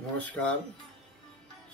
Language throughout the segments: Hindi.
नमस्कार।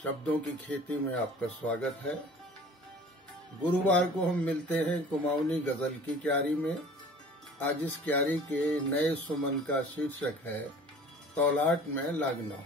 शब्दों की खेती में आपका स्वागत है। गुरुवार को हम मिलते हैं कुमाऊनी गज़ल की क्यारी में। आज इस क्यारी के नए सुमन का शीर्षक है, तौलाट में लागनो।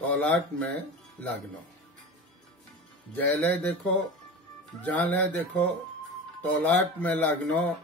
तौलाट में लागनो। जयलय देखो जालय देखो, तौलाट में लागनो,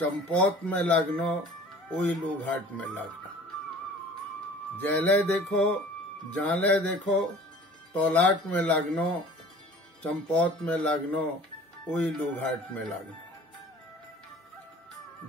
चंपोत में लागनो, उइलू घाट में लागनो। जयलय देखो, जालय देखो तौलाट में लागनो, चंपौत में लागनो उइलू घाट में लागनो।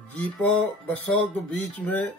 जीपो बसों के बीच में,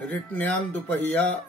रिटन्यान दुपहिया,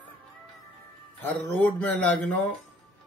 हर रोड में लागनो,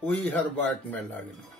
उई हर बाट में लागनो।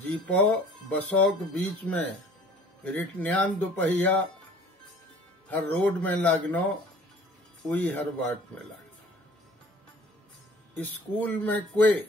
जीपो बसों के बीच में, रिटन्यान दुपहिया, हर रोड में लागनो उई हर बाट में लागनो स्कूल में कोई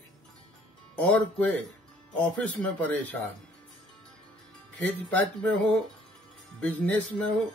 और कोई ऑफ़िस में परेशान। खेती पात में हो, बिज़नेस में हो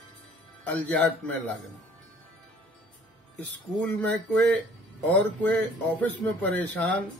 अलजाट में लागनो। स्कूल में कोई और कोई ऑफ़िस में परेशान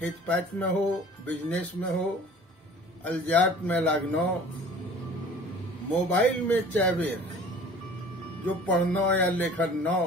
खेत पात में हो, बिज़नेस में हो, अलजात में लागनो। मोबाइल में चैवेर जो पढ़नो या लेखन नो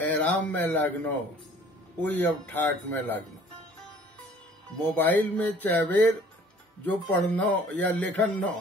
एराम में लागनो उई अब ठाट में लागनो। मोबाइल में चैवेर जो पढ़नो या लेखन नो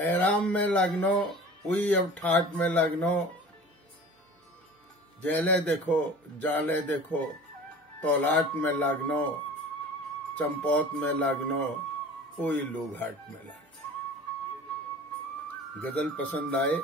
एराम में लागनो उई अब ठाट में लागनो। जेले देखो, जाले देखो, तौलाट में लागनो, चंपौत में लागनो उइलू घाट में लागनो। गज़ल पसंद आए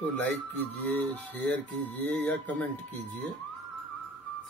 तो लाइक कीजिए शेयर कीजिए या कमेंट कीजिए।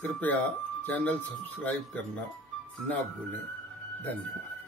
कृपया चैनल सब्सक्राइब करना ना भूलें। धन्यवाद।